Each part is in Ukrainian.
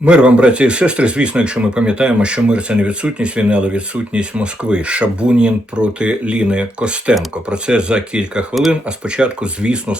Мир вам, браті і сестри. Звісно, якщо ми пам'ятаємо, що мир це не відсутність війни, але відсутність Москви. Шабунін проти Ліни Костенко. Про це за кілька хвилин. А спочатку, звісно,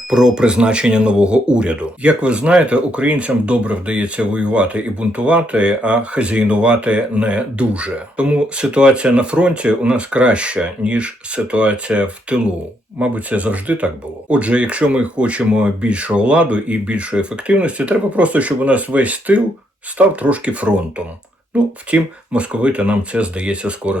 про призначення нового уряду. Як ви знаєте, українцям добре вдається воювати і бунтувати, а хазяйнувати не дуже. Тому ситуація на фронті у нас краща ніж ситуація в тилу. Мабуть, це завжди так було. Отже, якщо ми хочемо більшого ладу і більшої ефективності, треба просто, щоб у нас весь тил став трошки фронтом. Ну, втім, московити нам це здається скоро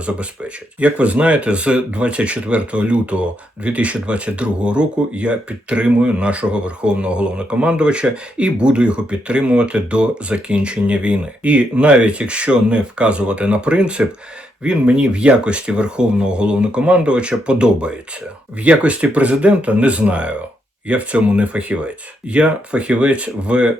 забезпечать. Як ви знаєте, з 24 лютого 2022 року я підтримую нашого верховного головнокомандувача і буду його підтримувати до закінчення війни. І навіть якщо не вказувати на принцип, він мені в якості верховного головнокомандувача подобається. В якості президента не знаю. Я в цьому не фахівець. Я фахівець в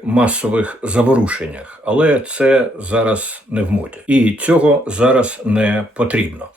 масових заворушеннях, але це зараз не в моді. І цього зараз не потрібно.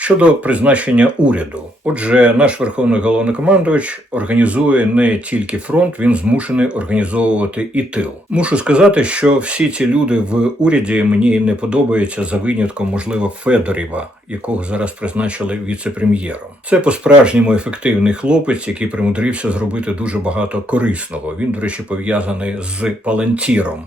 Щодо призначення уряду, отже, наш верховний головнокомандувач організує не тільки фронт, він змушений організовувати і тил. Мушу сказати, що всі ці люди в уряді мені не подобаються за винятком, можливо, Федорєва, якого зараз призначили віце-прем'єром. Це по-справжньому ефективний хлопець, який примудрився зробити дуже багато корисного. Він, до речі, пов'язаний з Палантіром.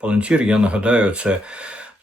Палантір, я нагадаю, це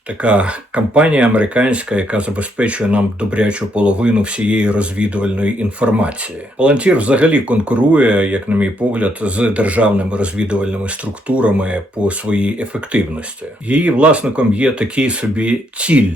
така компанія американська, яка забезпечує нам добрячу половину всієї розвідувальної інформації. Палантір взагалі конкурує, як на мій погляд, з державними розвідувальними структурами по своїй ефективності. Її власником є такий собі ціль.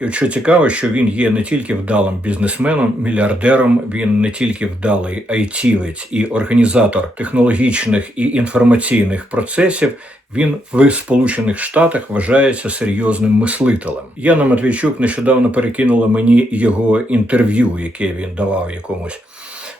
І що цікаво, що він є не тільки вдалим бізнесменом, мільярдером, він не тільки вдалий айтівець і організатор технологічних і інформаційних процесів. Він в Сполучених Штатах вважається серйозним мислителем. Яна Матвійчук нещодавно перекинула мені його інтерв'ю, яке він давав якомусь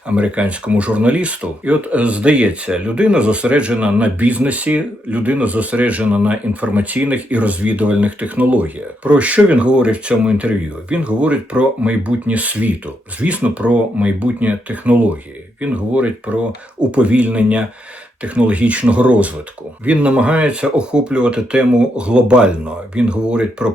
американському журналісту. І от е, здається, людина зосереджена на бізнесі, людина зосереджена на інформаційних і розвідувальних технологіях. Про що він говорить в цьому інтерв'ю? Він говорить про майбутнє світу, звісно, про майбутнє технології. Він говорить про уповільнення. Технологічного розвитку він намагається охоплювати тему глобально. Він говорить про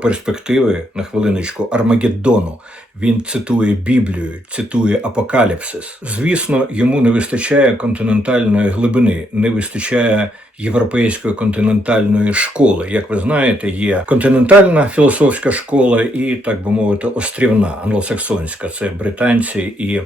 перспективи на хвилиночку Армагеддону. Він цитує Біблію, цитує Апокаліпсис. Звісно, йому не вистачає континентальної глибини, не вистачає європейської континентальної школи. Як ви знаєте, є континентальна філософська школа і, так би мовити, острівна англосаксонська це британці і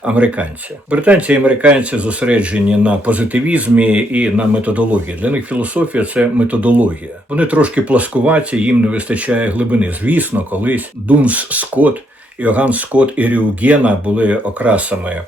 американці. Британці і американці зосереджені на позитивізмі і на методології. Для них філософія це методологія. Вони трошки пласкуваті, їм не вистачає глибини. Звісно, колись Дунс Скотт, Йоган Скотт і Рюгена були окрасами.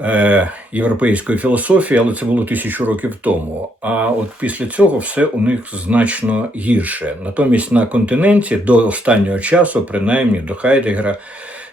е, Європейської філософії, але це було тисячу років тому. А от після цього все у них значно гірше. Натомість на континенті до останнього часу, принаймні до Хайдегера,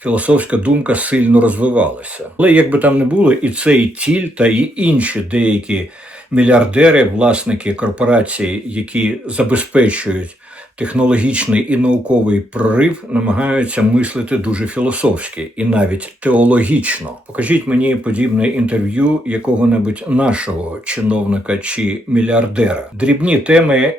філософська думка сильно розвивалася. Але як би там не було, і цей тіль та і інші деякі мільярдери, власники корпорацій, які забезпечують технологічний і науковий прорив, намагаються мислити дуже філософськи і навіть теологічно. Покажіть мені подібне інтерв'ю якого-небудь нашого чиновника чи мільярдера. Дрібні теми,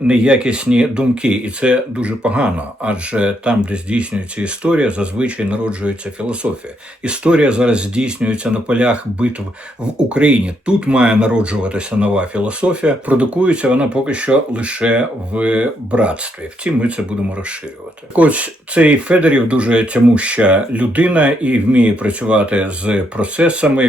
неякісні думки, і це дуже погано, адже там, де здійснюється історія, зазвичай народжується філософія. Історія зараз здійснюється на полях битв в Україні. Тут має народжуватися нова філософія. Продукується вона поки що лише в братстві. Втім, ми це будемо розширювати. Ось цей Федорів дуже тямуща людина і вміє працювати з процесами.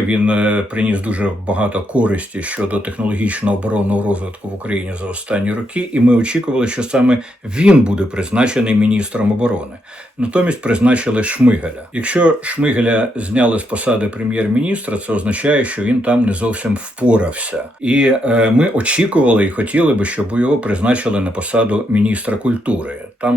Він е, приніс дуже багато користі щодо технологічного оборонного розвитку в Україні за останні роки. І ми очікували, що саме він буде призначений міністром оборони. Натомість призначили Шмигаля. Якщо Шмигаля зняли з посади прем'єр-міністра, це означає, що він там не зовсім впорався. І е, ми очікували і хотіли би, щоб його призначили на посаду міністра культури культуры. Там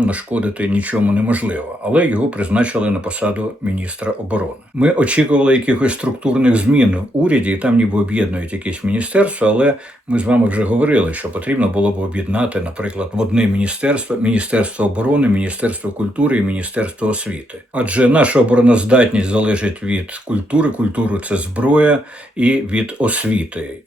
нашкодити нічому неможливо, але його призначили на посаду міністра оборони. Ми очікували якихось структурних змін в уряді, і там ніби об'єднують якесь міністерство, але ми з вами вже говорили, що потрібно було б об'єднати, наприклад, в одне міністерство міністерство оборони, міністерство культури і міністерство освіти. Адже наша обороноздатність залежить від культури. Культура це зброя і від освіти.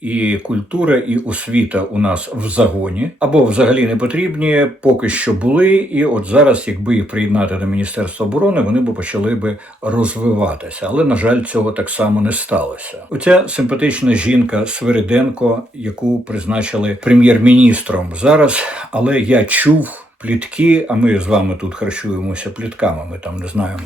І культура і освіта у нас в загоні або взагалі не потрібні, поки що були. І от зараз, якби їх приєднати до Міністерства оборони, вони б почали би розвиватися. Але на жаль, цього так само не сталося. Оця симпатична жінка Свириденко, яку призначили прем'єр-міністром зараз, але я чув. Плітки, а ми з вами тут харчуємося плітками. Ми там не знаємо,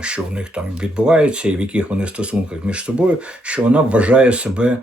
що у них там відбувається і в яких вони стосунках між собою. Що вона вважає себе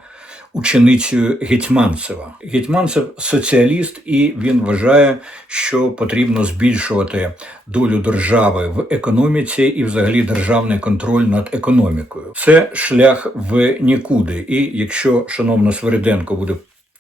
ученицею Гетьманцева. Гетьманцев соціаліст, і він вважає, що потрібно збільшувати долю держави в економіці і, взагалі, державний контроль над економікою. Це шлях в нікуди. І якщо шановна Свириденко буде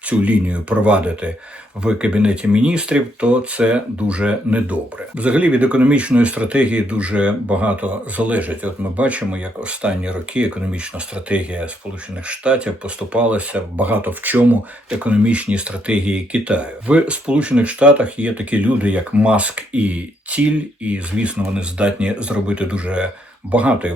цю лінію провадити в кабінеті міністрів, то це дуже недобре. Взагалі від економічної стратегії дуже багато залежить. От ми бачимо, як останні роки економічна стратегія Сполучених Штатів поступалася багато в чому економічній стратегії Китаю. В Сполучених Штатах є такі люди, як Маск і Тіль, і звісно, вони здатні зробити дуже багато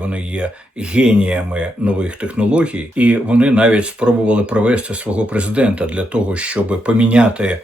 вони є геніями нових технологій, і вони навіть спробували провести свого президента для того, щоб поміняти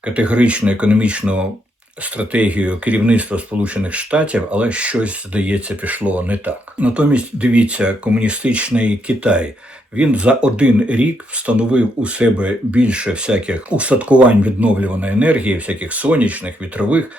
категоричну економічну стратегію керівництва Сполучених Штатів, але щось здається пішло не так. Натомість дивіться, комуністичний Китай. Він за один рік встановив у себе більше всяких усадкувань відновлюваної енергії, всяких сонячних, вітрових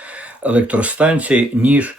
електростанцій, ніж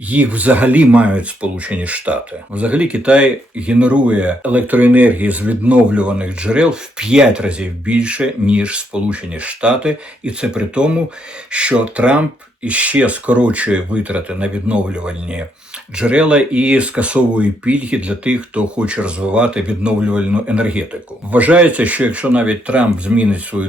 їх взагалі мають Сполучені Штати. Взагалі Китай генерує електроенергії з відновлюваних джерел в 5 разів більше ніж Сполучені Штати, і це при тому, що Трамп іще скорочує витрати на відновлювальні джерела і скасовує пільги для тих, хто хоче розвивати відновлювальну енергетику. Вважається, що якщо навіть Трамп змінить свою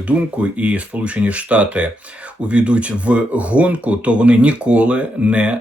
думку і Сполучені Штати увійдуть в гонку, то вони ніколи не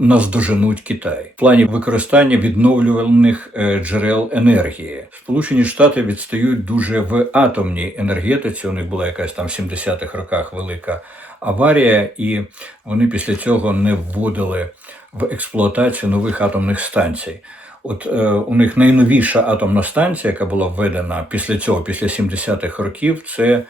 наздоженуть Китай в плані використання відновлювальних е, джерел енергії. Сполучені Штати відстають дуже в атомній енергетиці. У них була якась там в 70-х роках велика аварія, і вони після цього не вводили в експлуатацію нових атомних станцій. От е, у них найновіша атомна станція, яка була введена після цього, після 70-х років, це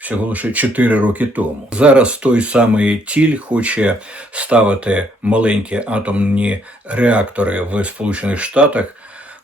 всього лише 4 роки тому. Зараз той самий тіль хоче ставити маленькі атомні реактори в Сполучених Штатах.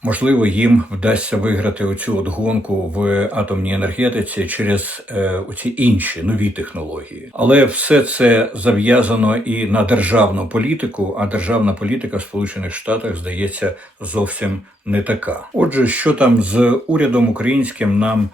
Можливо, їм вдасться виграти оцю от гонку в атомній енергетиці через е, оці інші нові технології. Але все це зав'язано і на державну політику. А державна політика в Сполучених Штатах здається зовсім не така. Отже, що там з урядом українським нам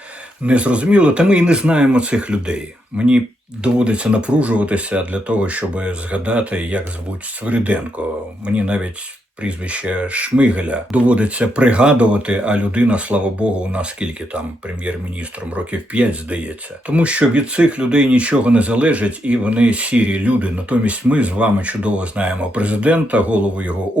не зрозуміло, та ми і не знаємо цих людей. Мені доводиться напружуватися для того, щоб згадати, як звуть Свириденко. Мені навіть прізвище Шмигеля доводиться пригадувати, а людина, слава Богу, у нас скільки там прем'єр-міністром, років п'ять здається. Тому що від цих людей нічого не залежить, і вони сірі люди. Натомість ми з вами чудово знаємо президента, голову його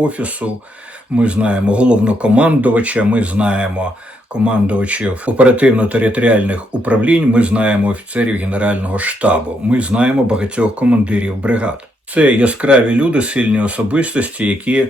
офісу. Ми знаємо головнокомандувача, ми знаємо командувачів оперативно-територіальних управлінь. Ми знаємо офіцерів Генерального штабу. Ми знаємо багатьох командирів бригад. Це яскраві люди, сильні особистості, які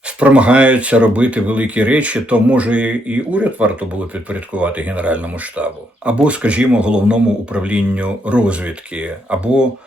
спромагаються робити великі речі, то може і уряд варто було підпорядкувати Генеральному штабу, або, скажімо, головному управлінню розвідки, або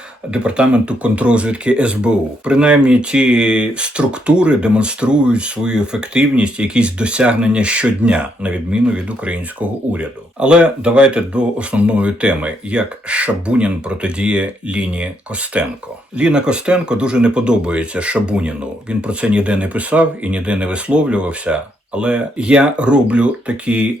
департаменту контрозвідки СБУ. Принаймні, ті структури демонструють свою ефективність, якісь досягнення щодня, на відміну від українського уряду. Але давайте до основної теми, як Шабунін протидіє Ліні Костенко. Ліна Костенко дуже не подобається Шабуніну. Він про це ніде не писав і ніде не висловлювався. Але я роблю такий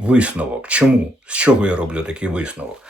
висновок. Чому? З чого я роблю такий висновок?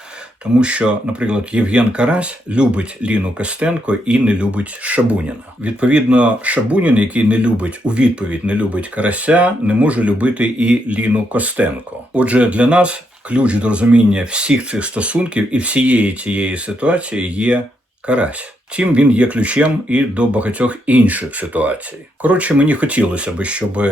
Тому що, наприклад, Євген Карась любить Ліну Костенко і не любить Шабуніна. Відповідно, Шабунін, який не любить у відповідь, не любить Карася, не може любити і Ліну Костенко. Отже, для нас ключ до розуміння всіх цих стосунків і всієї цієї ситуації є Карась. Втім, він є ключем і до багатьох інших ситуацій. Коротше, мені хотілося б, щоб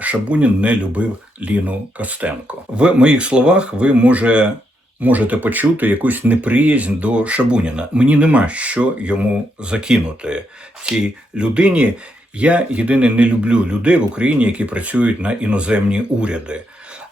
Шабунін не любив Ліну Костенко. В моїх словах ви може можете почути якусь неприязнь до Шабуніна. Мені нема що йому закинути цій людині. Я єдине не люблю людей в Україні, які працюють на іноземні уряди.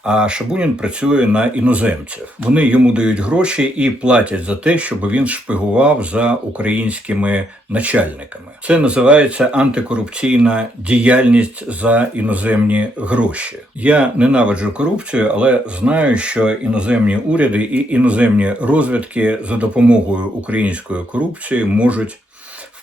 А Шабунін працює на іноземців. Вони йому дають гроші і платять за те, щоб він шпигував за українськими начальниками. Це називається антикорупційна діяльність за іноземні гроші. Я ненавиджу корупцію, але знаю, що іноземні уряди і іноземні розвідки за допомогою української корупції можуть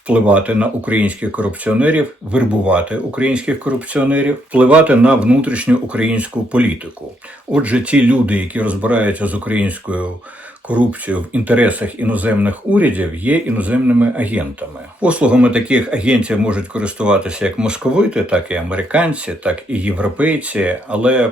впливати на українських корупціонерів, вербувати українських корупціонерів, впливати на внутрішню українську політику. Отже, ті люди, які розбираються з українською корупцією в інтересах іноземних урядів, є іноземними агентами. Послугами таких агентів можуть користуватися як московити, так і американці, так і європейці, але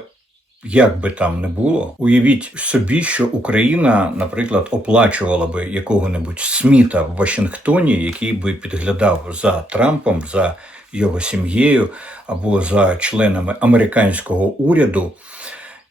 як би там не було, уявіть собі, що Україна, наприклад, оплачувала би якого-небудь Сміта в Вашингтоні, який би підглядав за Трампом, за його сім'єю або за членами американського уряду.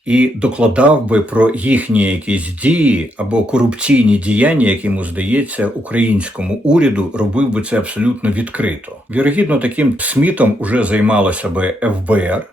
І докладав би про їхні якісь дії або корупційні діяння, які йому здається, українському уряду робив би це абсолютно відкрито. Вірогідно, таким смітом уже займалося би ФБР.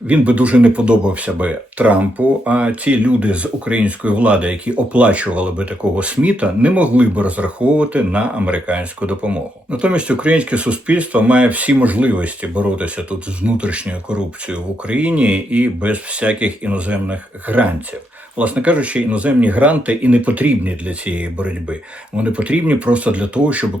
Він би дуже не подобався би Трампу. А ці люди з української влади, які оплачували би такого сміта, не могли б розраховувати на американську допомогу. Натомість українське суспільство має всі можливості боротися тут з внутрішньою корупцією в Україні і без всяких іноземних грантів. Власне кажучи, іноземні гранти і не потрібні для цієї боротьби. Вони потрібні просто для того, щоб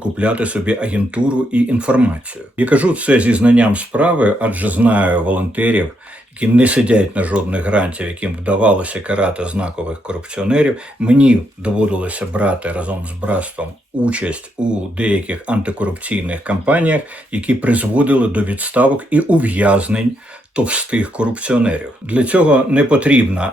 купляти собі агентуру і інформацію. Я кажу це зі знанням справи, адже знаю волонтерів, які не сидять на жодних грантів, яким вдавалося карати знакових корупціонерів. Мені доводилося брати разом з братством участь у деяких антикорупційних кампаніях, які призводили до відставок і ув'язнень товстих корупціонерів. Для цього не потрібна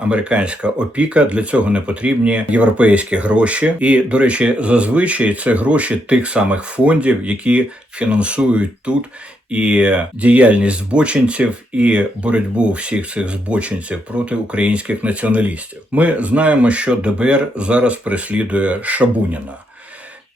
американська опіка, для цього не потрібні європейські гроші. І, до речі, зазвичай це гроші тих самих фондів, які фінансують тут. І діяльність збочинців, і боротьбу всіх цих збочинців проти українських націоналістів. Ми знаємо, що ДБР зараз переслідує Шабуніна.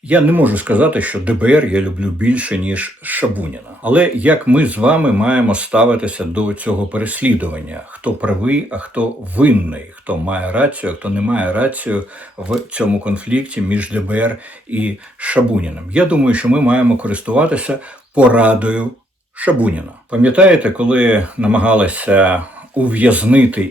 Я не можу сказати, що ДБР я люблю більше ніж Шабуніна. Але як ми з вами маємо ставитися до цього переслідування? Хто правий, а хто винний, хто має рацію, а хто не має рацію в цьому конфлікті між ДБР і Шабуніним? Я думаю, що ми маємо користуватися порадою Шабуніна. Пам'ятаєте, коли намагалися ув'язнити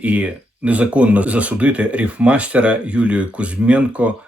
і незаконно засудити ріфмастера Юлію Кузьменко?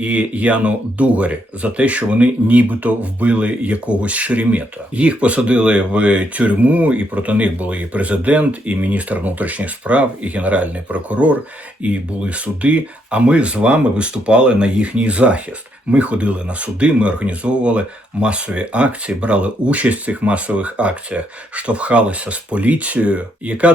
І Яну Дугарі за те, що вони нібито вбили якогось шеремета. Їх посадили в тюрму, і проти них були і президент, і міністр внутрішніх справ, і генеральний прокурор, і були суди. А ми з вами виступали на їхній захист. Ми ходили на суди, ми організовували масові акції, брали участь в цих масових акціях, штовхалися з поліцією, яка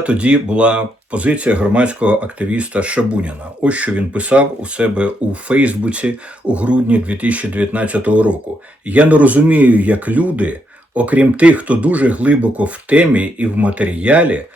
тоді була позиція громадського активіста Шабуняна. Ось що він писав у себе у Фейсбуці у грудні 2019 року. Я не розумію, як люди, окрім тих, хто дуже глибоко в темі і в матеріалі,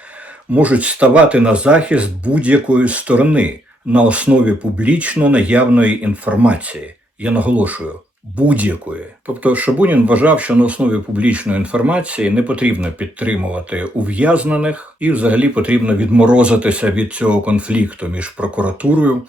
можуть ставати на захист будь-якої сторони на основі публічно наявної інформації. Я наголошую. Будь-якої, тобто Шабунін вважав, що на основі публічної інформації не потрібно підтримувати ув'язнених, і взагалі потрібно відморозитися від цього конфлікту між прокуратурою,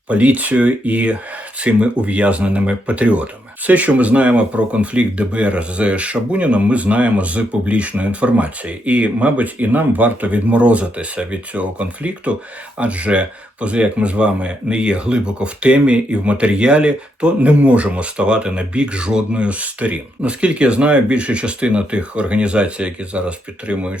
поліцією і цими ув'язненими патріотами. Все, що ми знаємо про конфлікт ДБР з Шабуніном, ми знаємо з публічної інформації, і, мабуть, і нам варто відморозитися від цього конфлікту, адже поза як ми з вами не є глибоко в темі і в матеріалі, то не можемо ставати на бік жодної з сторін. Наскільки я знаю, більша частина тих організацій, які зараз підтримують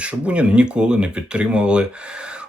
Шабунін, ніколи не підтримували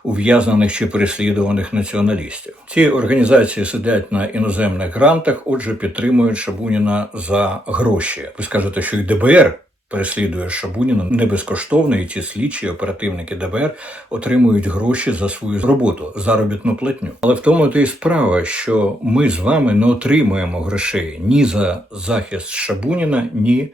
ув'язнених чи переслідуваних націоналістів. Ці організації сидять на іноземних грантах, отже, підтримують Шабуніна за гроші. Ви скажете, що і ДБР. Переслідує Шабуніна не безкоштовно, і ці слідчі оперативники ДБР отримують гроші за свою роботу, заробітну платню. Але в тому то і справа, що ми з вами не отримуємо грошей ні за захист Шабуніна, ні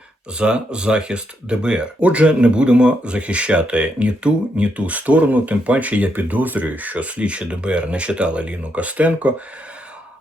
за захист ДБР. Отже, не будемо захищати ні ту, ні ту сторону. Тим паче я підозрюю, що слідчі ДБР не читали Ліну Костенко.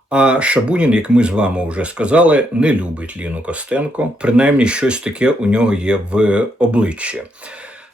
А Шабунін, як ми з вами вже сказали, не любить Ліну Костенко. Принаймні, щось таке у нього є в обличчі.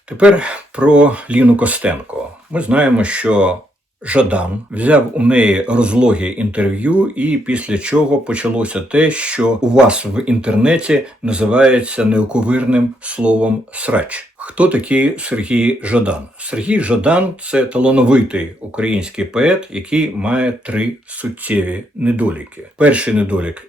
Тепер про Ліну Костенко. Ми знаємо, що Жадан взяв у неї розлоге інтерв'ю, і після чого почалося те, що у вас в інтернеті називається неоковирним словом срач. Хто такий Сергій Жадан? Сергій Жадан це талановитий український поет, який має три суттєві недоліки. Перший недолік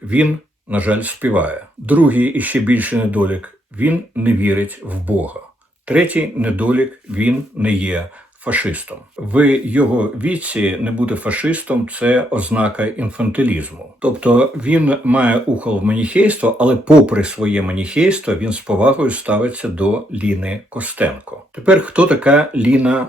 він, на жаль, співає. Другий і ще більший недолік він не вірить в Бога. Третій недолік він не є фашистом. В його віці не бути фашистом це ознака інфантилізму. Тобто він має ухол в маніхейство, але попри своє маніхейство він з повагою ставиться до Ліни Костенко. Тепер хто така Ліна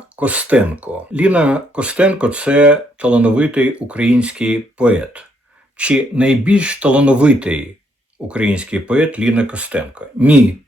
Костенко? Ліна Костенко це талановитий український поет. Чи найбільш талановитий український поет Ліна Костенко? Ні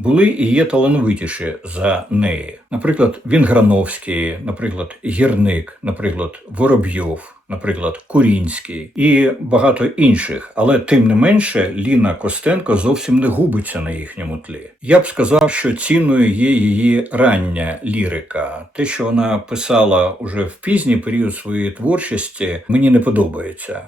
були і є талановитіші за неї. Наприклад, Вінграновський, наприклад, Гірник, наприклад, Воробйов, наприклад, Курінський і багато інших. Але тим не менше Ліна Костенко зовсім не губиться на їхньому тлі. Я б сказав, що цінною є її рання лірика. Те, що вона писала уже в пізній період своєї творчості, мені не подобається.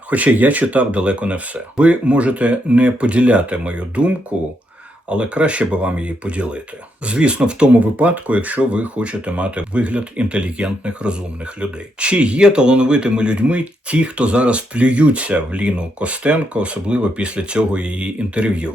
Хоча я читав далеко не все. Ви можете не поділяти мою думку але краще би вам її поділити. Звісно, в тому випадку, якщо ви хочете мати вигляд інтелігентних, розумних людей. Чи є талановитими людьми ті, хто зараз плюються в Ліну Костенко, особливо після цього її інтерв'ю?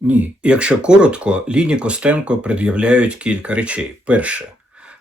Ні. Якщо коротко, Ліні Костенко пред'являють кілька речей. Перше,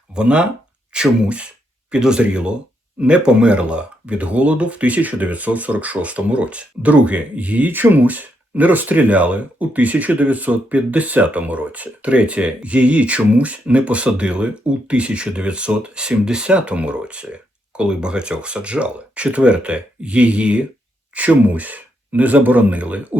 вона чомусь підозріло не померла від голоду в 1946 році. Друге, її чомусь не розстріляли у 1950 році. Третє, її чомусь не посадили у 1970 році, коли багатьох саджали. Четверте, її чомусь. Не заборонили у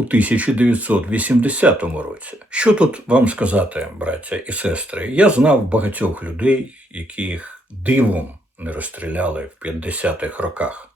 1980 році. Що тут вам сказати, браття і сестри? Я знав багатьох людей, яких дивом не розстріляли в 50-х роках.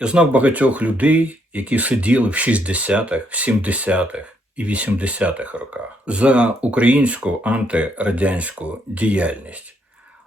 Я знав багатьох людей, які сиділи в 60-х, 70-х і 80-х роках за українську антирадянську діяльність.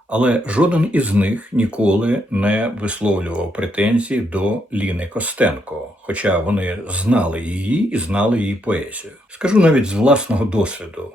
Але жоден із них ніколи не висловлював претензій до Ліни Костенко, хоча вони знали її і знали її поезію. Скажу навіть з власного досвіду.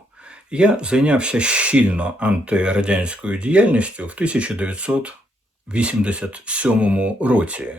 Я зайнявся щільно антирадянською діяльністю в 1987 році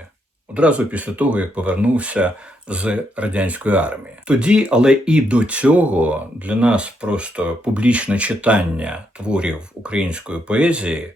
одразу після того, як повернувся з радянської армії. Тоді, але і до цього для нас просто публічне читання творів української поезії.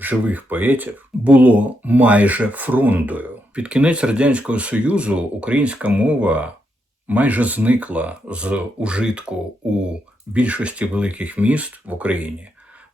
Живих поетів було майже фрондою. Під кінець радянського союзу українська мова майже зникла з ужитку у більшості великих міст в Україні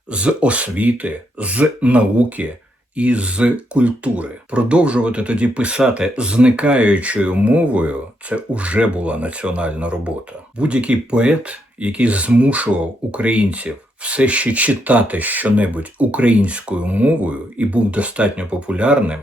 з освіти, з науки, із культури. Продовжувати тоді писати зникаючою мовою це уже була національна робота. Будь-який поет, який змушував українців все ще читати щонебудь українською мовою і був достатньо популярним.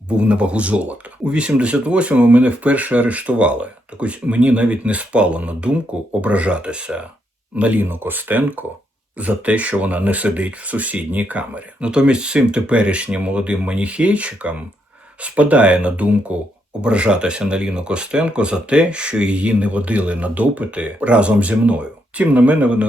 Був на вагу золота. У 88-му мене вперше арештували. Так ось мені навіть не спало на думку ображатися на Ліну Костенко за те, що вона не сидить в сусідній камері. Натомість цим теперішнім молодим маніхейчикам спадає на думку ображатися на Ліну Костенко за те, що її не водили на допити разом зі мною. Тим на мене вони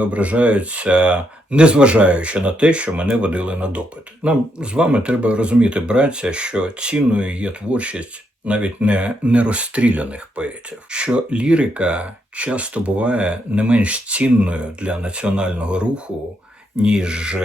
ображаються, незважаючи на те, що мене водили на допити. Нам з вами треба розуміти, браття, що цінною є творчість навіть не нерозстріляних поетів, що лірика часто буває не менш цінною для національного руху, ніж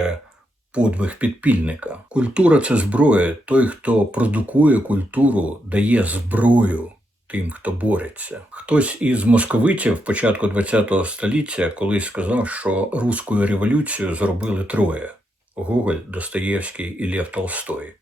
подвиг підпільника. Культура це зброя. Той, хто продукує культуру, дає зброю. Тим, хто бореться, хтось із московитів початку ХХ століття колись сказав, що руську революцію зробили троє: Гоголь, Достоєвський і Лев Толстой.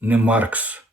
Не Маркс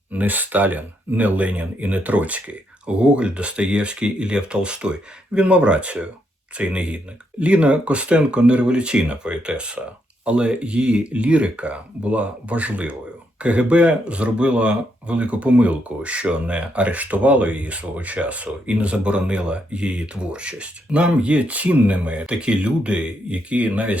не Сталін, не Ленін і не Троцький, Гоголь, Достоєвський і Лев Толстой. Він мав рацію, цей негідник. Ліна Костенко не революційна поетеса, але її лірика була важливою. КГБ зробила велику помилку, що не арештувало її свого часу і не заборонила її творчість. Нам є цінними такі люди, які навіть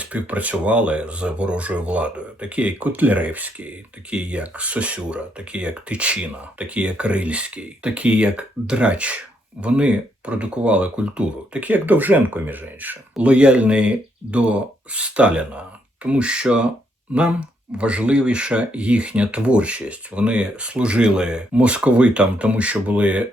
співпрацювали з ворожою владою, такі як Котляревський, такі як Сосюра, такі як Тичина, такі як Рильський, такі як Драч. Вони продукували культуру, такі як Довженко, між іншим, лояльний до Сталіна, тому що нам важливіша їхня творчість. Вони служили московитам, тому що були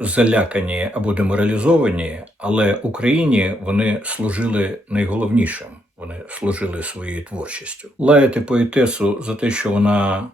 залякані або деморалізовані, але Україні вони служили найголовнішим. Вони служили своєю творчістю. Лаяти поетесу за те, що вона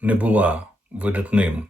не була видатним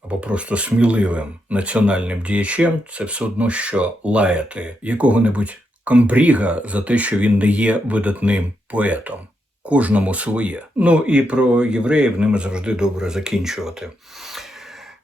або просто сміливим національним діячем, це все одно, що лаяти якого-небудь комбріга за те, що він не є видатним поетом. Кожному своє. Ну і про євреїв ними завжди добре закінчувати.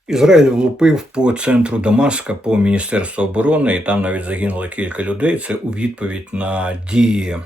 Ізраїль влупив по центру Дамаска, по Міністерству оборони, і там навіть загинуло кілька людей. Це у відповідь на дії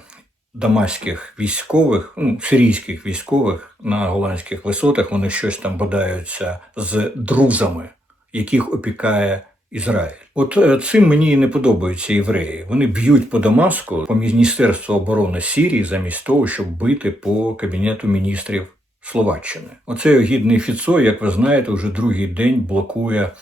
дамаських військових, ну, сирійських військових на голландських висотах. Вони щось там бодаються з друзами, яких опікає Ізраїль. От е, цим мені і не подобаються євреї. Вони б'ють по Дамаску, по Міністерству оборони Сирії, замість того, щоб бити по кабінету міністрів Словаччини. Оцей огідний Фіцо, як ви знаєте, вже другий день блокує.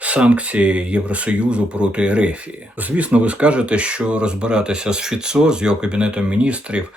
Санкції Євросоюзу проти Ерефії. Звісно, ви скажете, що розбиратися з Фіцо, з його кабінетом міністрів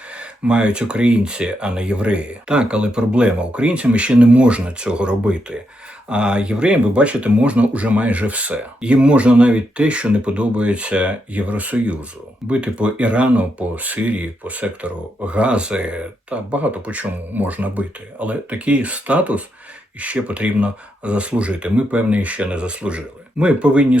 мають українці, а не євреї. Так, але проблема українцям ще не можна цього робити. А євреям, ви бачите, можна уже майже все. Їм можна навіть те, що не подобається Євросоюзу, бити по Ірану, по Сирії, по сектору Гази та багато по чому можна бити. Але такий статус ще потрібно заслужити. Ми певний ще не заслужили. Ми повинні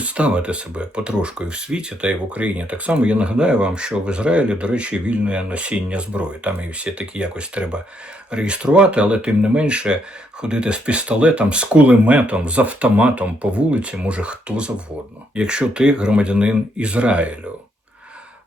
ставити себе потрошку і в світі та й в Україні. Так само я нагадаю вам, що в Ізраїлі, до речі, вільне носіння зброї. Там і всі такі якось треба реєструвати, але тим не менше ходити з пістолетом, з кулеметом, з автоматом по вулиці може хто завгодно. Якщо ти громадянин Ізраїлю.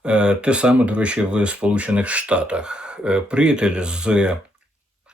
Е, Те саме, до речі, в Сполучених Штатах. Е, Приятель з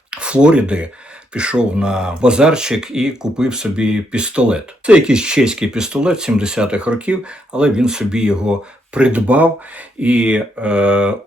Флориди пішов на базарчик і купив собі пістолет. Це якийсь чеський пістолет 70-х років, але він собі його придбав і е,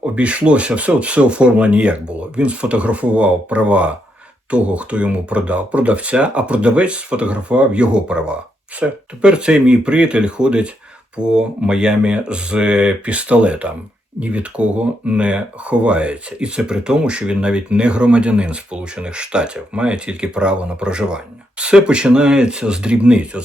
обійшлося все, все оформлення як було. Він сфотографував права того, хто йому продав, продавця, а продавець сфотографував його права. Все. Тепер цей мій приятель ходить по Майамі з пістолетом ні від кого не ховається, і це при тому, що він навіть не громадянин Сполучених Штатів, має тільки право на проживання. Все починається з дрібниць. От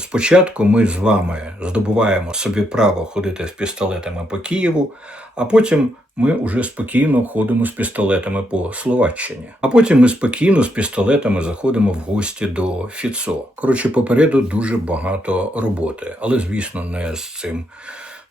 спочатку ми з вами здобуваємо собі право ходити з пістолетами по Києву, а потім ми уже спокійно ходимо з пістолетами по Словаччині. А потім ми спокійно з пістолетами заходимо в гості до Фіцо. Коротше, попереду дуже багато роботи, але звісно, не з цим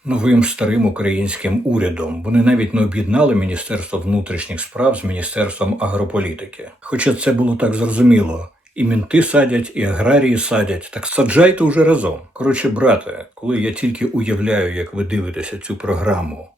новим старим українським урядом. Вони навіть не об'єднали Міністерство внутрішніх справ з Міністерством агрополітики. Хоча це було так зрозуміло. І мінти садять, і аграрії садять. Так саджайте уже разом. Коротше, брате, коли я тільки уявляю, як ви дивитеся цю програму,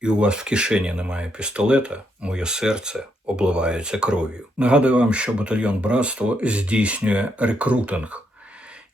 і у вас в кишені немає пістолета, моє серце обливається кров'ю. Нагадую вам, що батальйон братство здійснює рекрутинг.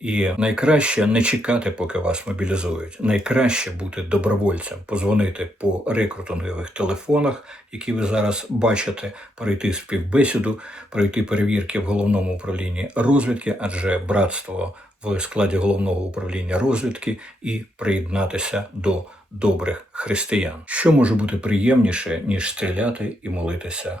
І найкраще не чекати, поки вас мобілізують. Найкраще бути добровольцем, позвонити по рекрутингових телефонах, які ви зараз бачите, перейти співбесіду, пройти перевірки в головному управлінні розвідки, адже братство в складі головного управління розвідки і приєднатися до добрих християн. Що може бути приємніше, ніж стріляти і молитися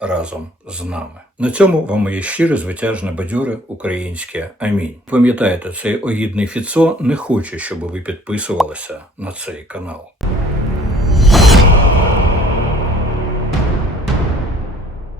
разом з нами? На цьому вам моє щире, звитяжне, бадьоре українське амінь. Пам'ятайте, цей огідний Фіцо не хоче, щоб ви підписувалися на цей канал.